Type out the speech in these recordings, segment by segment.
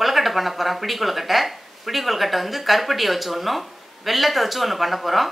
கொலக்கட்டை கொழுக்கட்டை பண்ண போகிறோம் பிடி கொழுக்கட்டை. பிடி கொழுக்கட்டை வந்து கருப்பட்டியை வச்சு ஒன்றும் வெள்ளத்தை வச்சு ஒன்று பண்ண போகிறோம்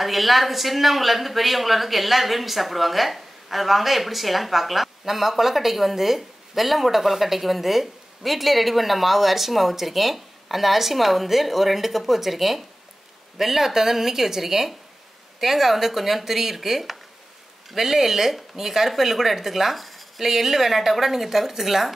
அது எல்லாருக்கும் சின்னவங்கலேருந்து பெரியவங்கலேருந்து எல்லோரும் விரும்பி சாப்பிடுவாங்க. அது வாங்க எப்படி செய்யலாம்னு பார்க்கலாம். நம்ம கொழுக்கட்டைக்கு வந்து வெல்லம் போட்ட கொழுக்கட்டைக்கு வந்து வீட்டிலே ரெடி பண்ண மாவு அரிசி மாவு வச்சுருக்கேன். அந்த அரிசி மாவு வந்து ஒரு ரெண்டு கப்பு வச்சுருக்கேன். வெள்ளத்தை வந்து நுணுக்கி வச்சுருக்கேன். தேங்காய் வந்து கொஞ்சம் துரி இருக்குது வெள்ளை எள்ளு நீங்கள் கருப்பு எள்ளு கூட எடுத்துக்கலாம். இல்லை எள் வேணாட்டா கூட நீங்கள் தவிர்த்துக்கலாம்.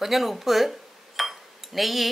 கொஞ்சோண்டு உப்பு நெய்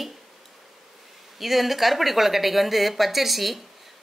இது வந்து கருப்படி கொழுக்கட்டைக்கு வந்து பச்சரிசி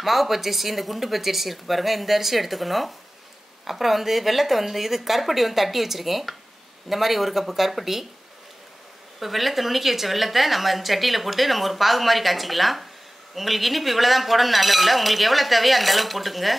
மாவு பச்சரிசி இந்த குண்டு பச்சரிசி இருக்குது பாருங்கள் இந்த அரிசி எடுத்துக்கணும். அப்புறம் வந்து வெள்ளத்தை வந்து இது கருப்பட்டி வந்து தட்டி வச்சுருக்கேன். இந்த மாதிரி ஒரு கப்பு கருப்பட்டி. இப்போ வெள்ளத்தை நுணுக்கி வச்ச வெள்ளத்தை நம்ம சட்டியில் போட்டு நம்ம ஒரு பாகு மாதிரி காய்ச்சிக்கலாம். உங்களுக்கு இனிப்பு இவ்வளோ தான் போடணும்னு அளவில் இல்லை. உங்களுக்கு எவ்வளோ தேவையோ அந்த அளவு போட்டுக்குங்க.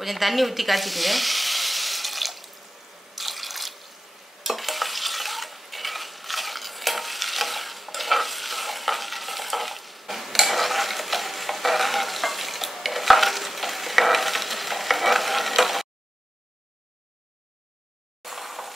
கொஞ்சம் தண்ணி ஊற்றி காய்ச்சிக்குங்க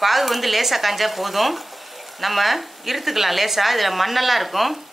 பாகு வந்து லேசாக காஞ்சால் போதும். நம்ம இருத்துக்கலாம் லேசாக இதில் மண்ணெல்லாம் இருக்கும்.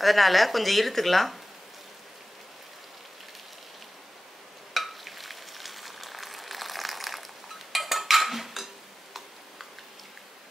அதனால் கொஞ்சம் இருத்துக்கலாம்.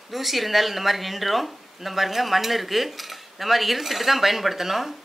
தூசி இருந்தாலும் இந்த மாதிரி நின்றுடும் இந்த பாருங்கள் மண் இருக்குது இந்த மாதிரி இருத்துட்டு தான் பயன்படுத்தணும்.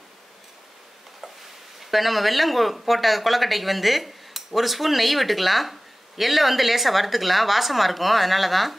இப்போ நம்ம வெள்ளம் கொ- போட்ட கொலக்கட்டைக்கு வந்து ஒரு ஸ்பூன் நெய் விட்டுக்கலாம். எள்ளை வந்து லேசாக வறுத்துக்கலாம். வாசமாக இருக்கும். அதனால தான்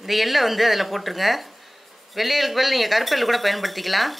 இந்த எள்ளை வந்து அதில் போட்டுருங்க. வெள்ளையலுக்கு பதில் நீங்கள் கருப்பெல்லு கூட பயன்படுத்திக்கலாம்.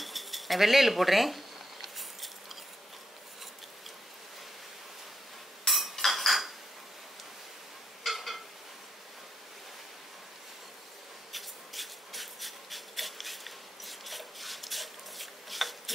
நான் வெள்ளையல் போடுறேன்.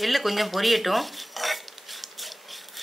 எள்ளு கொஞ்சம் பொரியட்டும்.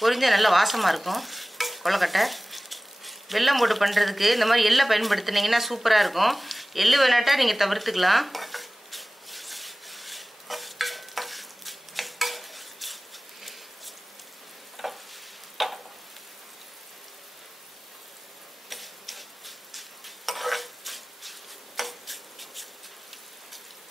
பொரிஞ்சால் நல்லா வாசமாக இருக்கும். கொலக்கட்டை வெல்லம் போட்டு பண்ணுறதுக்கு இந்த மாதிரி எள்ளை பயன்படுத்தினீங்கன்னா சூப்பராக இருக்கும். எள்ளு வேணாட்டா நீங்கள் தவிர்த்துக்கலாம்.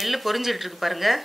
எள்ளு பொரிஞ்சிட்ருக்கு பாருங்கள்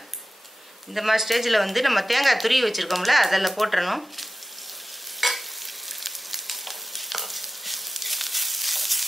இந்த மாதிரி ஸ்டேஜில் வந்து நம்ம தேங்காய் துருவி வச்சுருக்கோம்ல அதில் போட்டுறணும்.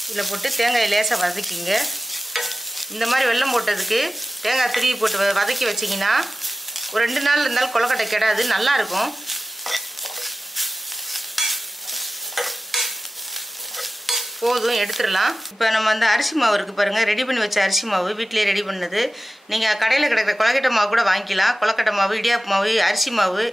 இதில் போட்டு தேங்காயை லேசாக வதக்கிங்க. இந்த மாதிரி வெள்ளம் போட்டதுக்கு தேங்காய் துருவி போட்டு வ- வதக்கி வச்சிங்கன்னா ஒரு ரெண்டு நாள் இருந்தாலும் கொலக்கட்டை கெடாது நல்லாயிருக்கும் போதும் எடுத்துடலாம். இப்போ நம்ம அந்த அரிசி மாவு இருக்குது பாருங்கள் ரெடி பண்ணி வச்ச அரிசி மாவு வீட்டிலே ரெடி பண்ணது. நீங்கள் கடையில் கிடைக்கிற கொலக்கட்டை மாவு கூட வாங்கிக்கலாம். கொலக்கட்டை மாவு இடியாப்பு மாவு அரிசி மாவு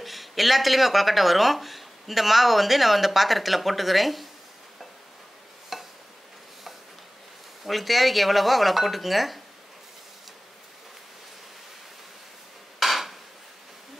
எல்லாத்துலேயுமே கொலக்கட்டை வரும். இந்த மாவை வந்து நான் இந்த பாத்திரத்தில் போட்டுக்கிறேன். உங்களுக்கு தேவைக்கு எவ்வளவோ அவ்வளோ போட்டுக்குங்க.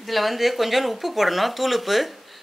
இதில் வந்து கொஞ்சோண்டு உப்பு போடணும் தூள் உப்பு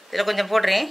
இதில் கொஞ்சம் போடுறேன்.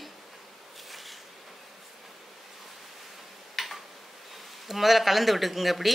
முதல்ல கலந்து விட்டுக்குங்க இப்படி.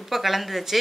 உப்பை கலந்து வச்சு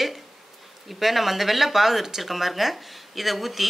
இப்போ நம்ம அந்த வெள்ளை பாகு வச்சுருக்கோம் பாருங்க. இதை ஊற்றி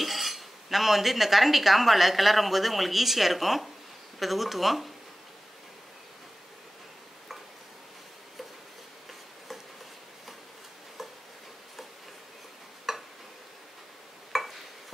நம்ம வந்து இந்த கரண்டி காம்பால் கிளறும் போது உங்களுக்கு ஈஸியாக இருக்கும். இப்போ இதை ஊற்றுவோம்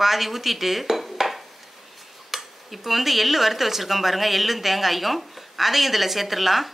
பாதி ஊற்றிட்டு இப்போ வந்து எள்ளு வறுத்து வச்சுருக்கோம் பாருங்கள் எள்ளும் தேங்காயும் அதையும் இதில் சேர்த்துடலாம்.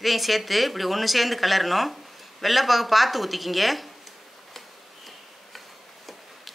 இதையும் சேர்த்து இப்படி ஒன்று சேர்ந்து கலரணும். வெள்ளைப்பாக பார்த்து ஊற்றிக்கிங்க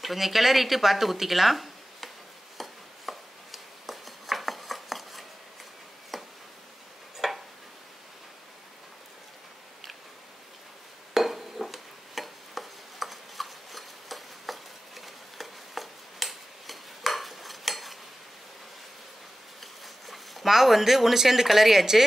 கொஞ்சம் கிளறிட்டு பார்த்து ஊற்றிக்கலாம் மாவு வந்து ஒன்று சேர்ந்து கிளறியாச்சு.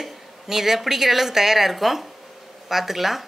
நீ இதை பிடிக்கிற அளவுக்கு தயாராக இருக்கும் பார்த்துக்கலாம்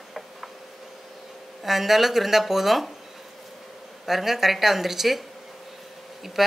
அந்த அளவுக்கு இருந்தால் போதும். பாருங்கள் கரெக்டாக வந்துருச்சு. இப்போ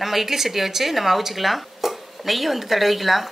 நம்ம இட்லி சட்டியை வச்சு நம்ம அவிச்சிக்கலாம். நெய்யை வந்து தடவிக்கலாம்.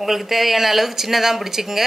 உங்களுக்கு தேவையான அளவுக்கு சின்னதாக பிடிச்சிக்கங்க.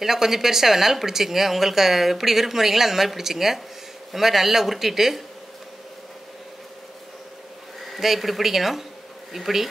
இல்லை கொஞ்சம் பெருசாக வேணாலும் பிடிச்சிக்கங்க. உங்களுக்கு எப்படி விரும்புகிறீங்களோ அந்த மாதிரி பிடிச்சிங்க இந்த மாதிரி நல்லா உருட்டிட்டு இதை இப்படி பிடிக்கணும். இப்படி.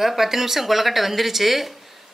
இப்போ பத்து நிமிஷம் கொலக்கட்டை வந்துருச்சு.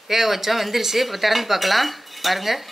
வேக வச்சோம். வெந்துருச்சு. இப்போ திறந்து பார்க்கலாம். பாருங்கள்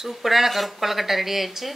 சூப்பரான கருப்பு கொலக்கட்டை ரெடி ஆயிடுச்சு.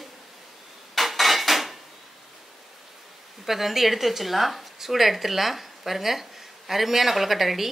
இப்போ அதை வந்து எடுத்து வச்சிடலாம். சூடாக எடுத்துடலாம். பாருங்கள் அருமையான கொலக்கட்டை ரெடி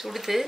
சுடுத்து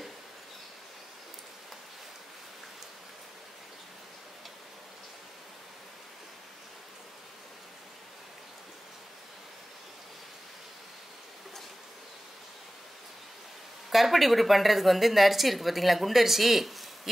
கருப்பட்டி பொடி பண்ணுறதுக்கு வந்து இந்த அரிசி இருக்குது பார்த்தீங்களா குண்டரிசி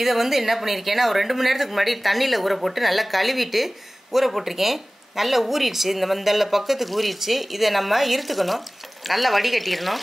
இதை வந்து என்ன பண்ணியிருக்கேன்னா ஒரு ரெண்டு மணி நேரத்துக்கு முன்னாடி தண்ணியில் ஊற போட்டு நல்லா கழுவிட்டு ஊற போட்டிருக்கேன். நல்லா ஊறிடுச்சு இந்த மந்தல்ல பக்கத்துக்கு ஊறிடுச்சு. இதை நம்ம இருத்துக்கணும் நல்லா வடிகட்டிடணும்.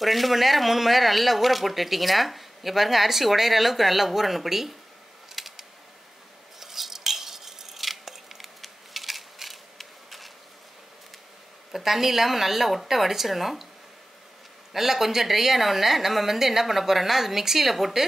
ஒரு ரெண்டு மணி நேரம் மூணு மணி நேரம் நல்லா ஊற போட்டுட்டிங்கன்னா இங்கே பாருங்கள் அரிசி உடையிற அளவுக்கு நல்லா ஊறணும் இப்படி. இப்போ தண்ணி இல்லாமல் நல்லா ஒட்ட வடிச்சிடணும். நல்லா கொஞ்சம் ட்ரை ஆன உடனே நம்ம வந்து என்ன பண்ண போகிறோம்னா அது மிக்சியில் போட்டு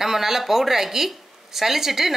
நம்ம நல்லா பவுடர் ஆக்கி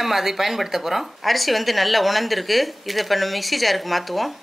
நம்ம அதை பயன்படுத்த போகிறோம் அரிசி வந்து நல்லா உணர்ந்துருக்கு. இதை இப்போ நம்ம மிக்சி ஜாருக்கு மாற்றுவோம்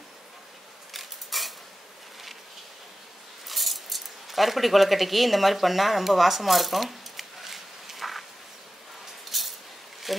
கருப்பட்டி கொலக்கட்டைக்கு இந்த மாதிரி பண்ணால் ரொம்ப வாசமாக இருக்கும்.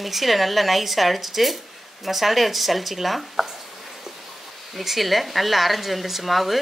மிக்சியில் நல்லா நைஸாக அடிச்சிட்டு நம்ம சண்டையை வச்சு சலிச்சிக்கலாம் மிக்சியில் நல்லா அரைஞ்சி வந்துருச்சு மாவு.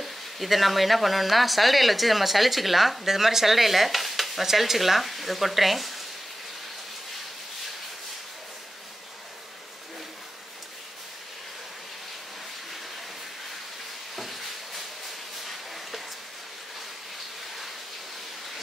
இதை நம்ம என்ன பண்ணணுன்னா சல்லடையில் வச்சு நம்ம சலிச்சிக்கலாம் இந்த மாதிரி சல்லடையில் நம்ம சலிச்சிக்கலாம் இதை கொட்டுறேன்.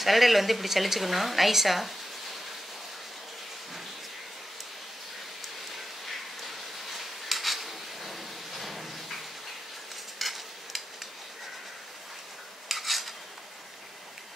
சல்லடையில் வந்து இப்படி சளிச்சிக்கணும். நைஸாக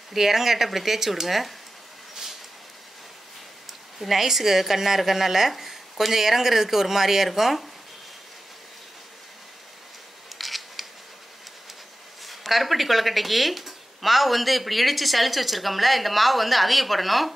இப்படி இறங்காட்ட இப்படி தேய்ச்சி விடுங்க. இது நைஸு கண்ணாக இருக்கனால கொஞ்சம் இறங்குறதுக்கு ஒரு மாதிரியாக இருக்கும். கருப்பட்டி கொழுக்கட்டைக்கு மாவு வந்து இப்படி இடித்து சளிச்சு வச்சுருக்கோம்ல இந்த மாவு வந்து அவிய போடணும்.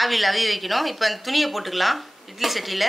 ஆவியில் அவிய வைக்கணும். இப்போ அந்த துணியை போட்டுக்கலாம் இட்லி சட்டியில்.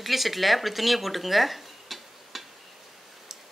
இட்லி சட்டியில் இப்படி துணியை போட்டுக்குங்க.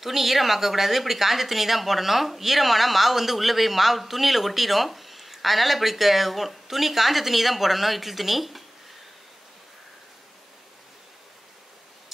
துணி ஈரமாக்கக்கூடாது இப்படி காஞ்ச துணி தான் போடணும். ஈரமானால் மாவு வந்து உள்ளே போய் மாவு துணியில் ஒட்டிடும் அதனால் இப்படி க துணி காஞ்ச துணி தான் போடணும் இட்லி துணி.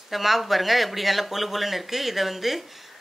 இந்த மாவு பாருங்கள் எப்படி நல்லா பொழு பொழுன்னு இருக்குது இதை வந்து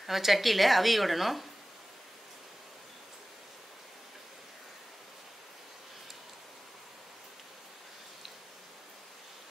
நம்ம சட்டியில் அவிய விடணும்.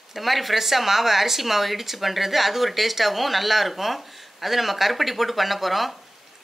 இந்த மாதிரி ஃப்ரெஷ்ஷாக மாவை அரிசி மாவை இடித்து பண்ணுறது அது ஒரு டேஸ்ட்டாகவும் நல்லாயிருக்கும் அது நம்ம கருப்பட்டி போட்டு பண்ண போகிறோம்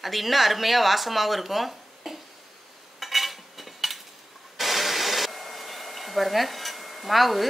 அது இன்னும் அருமையாக வாசமாகவும் இருக்கும். பாருங்க மாவு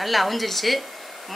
நல்லா அவிஞ்சிருச்சு.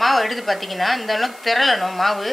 மாவு எடுத்து பார்த்தீங்கன்னா இந்த அளவுக்கு திரளணும் மாவு.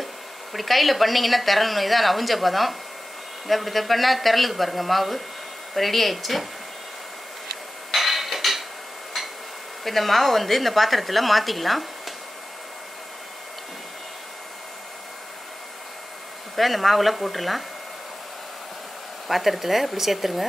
இப்படி கையில் பண்ணிங்கன்னா திரளணும். இதான் அவிஞ்ச பதம். இதை இப்படி இதை பண்ணால் திரளுது பாருங்கள் மாவு. இப்போ ரெடி ஆயிடுச்சு. இப்போ இந்த மாவை வந்து இந்த பாத்திரத்தில் மாற்றிக்கலாம் இப்போ இந்த மாவுலாம் போட்டுடலாம். பாத்திரத்தில் இப்படி சேர்த்துருங்க.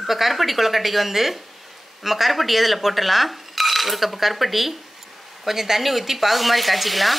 இப்போ கருப்பட்டி கொலக்கட்டைக்கு வந்து நம்ம கருப்பட்டி எதில் போட்டுடலாம்? ஒரு கப்பு கருப்பட்டி கொஞ்சம் தண்ணி ஊற்றி பாகு மாதிரி காய்ச்சிக்கலாம்.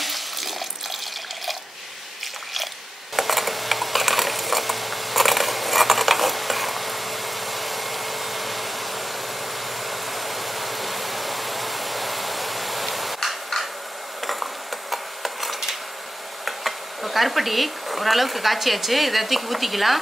இப்போ கருப்பட்டி ஓரளவுக்கு காய்ச்சியாச்சு. இதை தூக்கி ஊற்றிக்கலாம்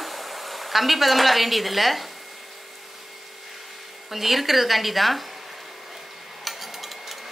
கம்பி பதம்லாம் வேண்டியதில்லை. கொஞ்சம் இருக்கிறதுக்காண்டி தான்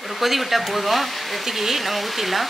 ஒரு கொதி விட்டால் போதும். இதை தூக்கி நம்ம ஊற்றிடலாம்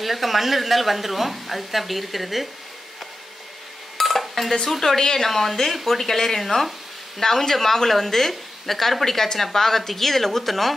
எல்லாருக்கும் மண் இருந்தாலும் வந்துடும் அதுக்கு தான் அப்படி இருக்கிறது. அந்த சூட்டோடையே நம்ம வந்து போட்டு கிளறிடணும். இந்த அவிஞ்ச மாவில் வந்து இந்த கருப்படி காய்ச்சின பாகத்துக்கு இதில் ஊற்றணும்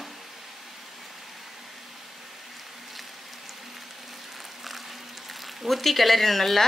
ஊற்றி கிளறணும் நல்லா.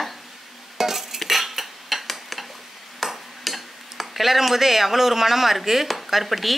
கிளறும் போதே அவ்வளோ ஒரு மணமாக இருக்குது கருப்பட்டி.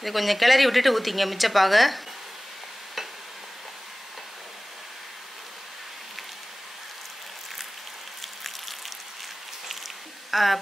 இது கொஞ்சம் கிளறி விட்டுட்டு ஊற்றிங்க மிச்சப்பாக.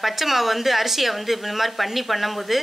பச்சை மாவு வந்து அரிசியை வந்து இந்த மாதிரி பண்ணி பண்ணும்போது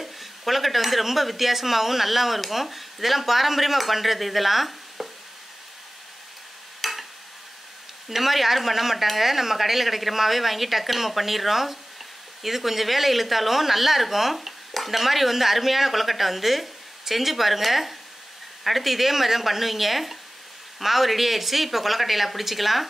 குளக்கட்டை வந்து ரொம்ப வித்தியாசமாகவும் நல்லாவும் இருக்கும். இதெல்லாம் பாரம்பரியமாக பண்ணுறது இதெல்லாம். இந்த மாதிரி யாரும் பண்ண மாட்டாங்க. நம்ம கடையில் கிடைக்கிற மாவே வாங்கி டக்குன்னு நம்ம பண்ணிடுறோம். இது கொஞ்சம் வேலை இழுத்தாலும் நல்லா இருக்கும். இந்த மாதிரி வந்து அருமையான கொழுக்கட்டை வந்து செஞ்சு பாருங்கள் அடுத்து இதே மாதிரி தான் பண்ணுவீங்க. மாவு ரெடி ஆயிடுச்சு. இப்போ கொலக்கட்டையில் பிடிச்சிக்கலாம்.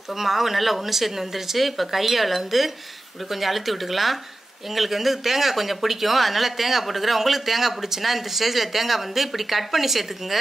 இப்போ மாவு நல்லா ஒன்று சேர்ந்து வந்துருச்சு. இப்போ கையால் வந்து இப்படி கொஞ்சம் அழுத்தி விட்டுக்கலாம். எங்களுக்கு வந்து தேங்காய் கொஞ்சம் பிடிக்கும். அதனால் தேங்காய் போட்டுக்கிறேன். உங்களுக்கு தேங்காய் பிடிச்சின்னா இந்த ஸ்டேஜில் தேங்காய் வந்து இப்படி கட் பண்ணி சேர்த்துக்குங்க.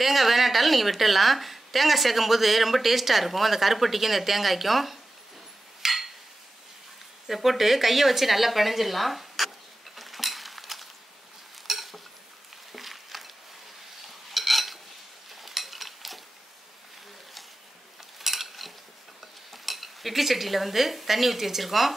தேங்காய் வேணாட்டாலும் நீங்கள் விட்டுடலாம். தேங்காய் சேர்க்கும்போது ரொம்ப டேஸ்ட்டாக இருக்கும். அந்த கருப்பட்டிக்கும் இந்த தேங்காய்க்கும். இதை போட்டு கையை வச்சு நல்லா பிணைஞ்சிடலாம். இட்லி சட்டியில் வந்து தண்ணி ஊற்றி வச்சுருக்கோம்.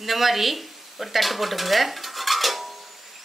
இந்த மாதிரி ஒரு தட்டு போட்டுக்குங்க.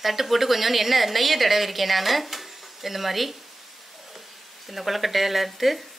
தட்டு போட்டு கொஞ்சோண்டு எண்ணெய் நெய்யை தடவை இருக்கேன் நான். இந்த மாதிரி. இந்த கொலக்கட்டையில் எடுத்து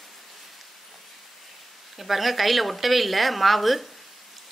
இங்கே பாருங்கள் கையில் ஒட்டவே இல்லை மாவு.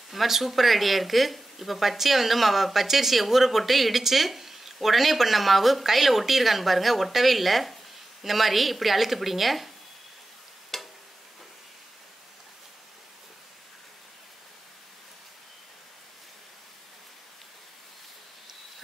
இந்த மாதிரி சூப்பராக ரெடியாக இருக்குது இப்போ பச்சையை வந்து மாவை பச்சரிசியை ஊற போட்டு இடித்து உடனே பண்ண மாவு. கையில் ஒட்டியிருக்கான்னு பாருங்கள் ஒட்டவே இல்லை. இந்த மாதிரி இப்படி அழுத்து பிடிங்க.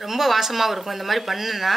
ரொம்ப வாசமாகவும் இருக்கும் இந்த மாதிரி பண்ணுனா.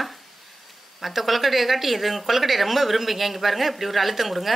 மற்ற கொலக்கட்டையை காட்டி இது கொலக்கட்டையை ரொம்ப விரும்புங்க இங்கே பாருங்கள் இப்படி ஒரு அழுத்தம் கொடுங்க.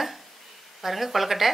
பாருங்கள் கொலக்கட்டை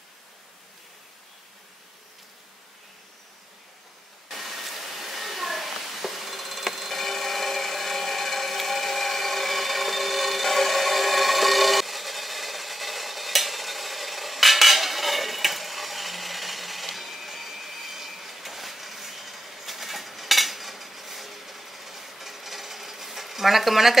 மணக்க மணக்க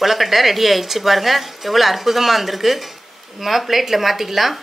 கொலக்கட்டை ரெடி ஆயிடுச்சு பாருங்கள் எவ்வளோ அற்புதமாக வந்திருக்கு. நம்ம பிளேட்டில் மாற்றிக்கலாம்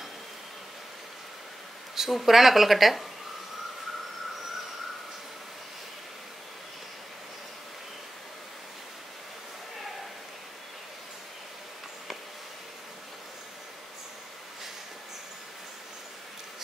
சூப்பரான கொலக்கட்டை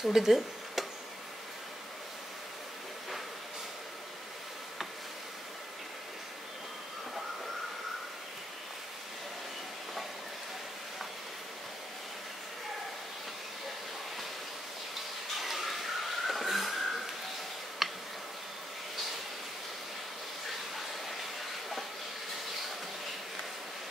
சுடுது.